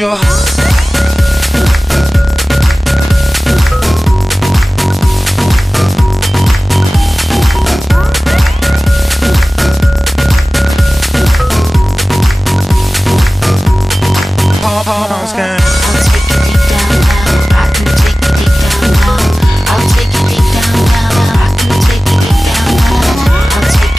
your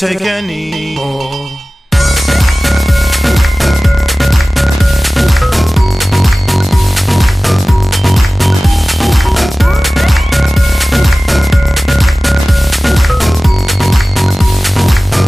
take any more.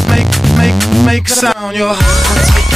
Make, make, make sound your take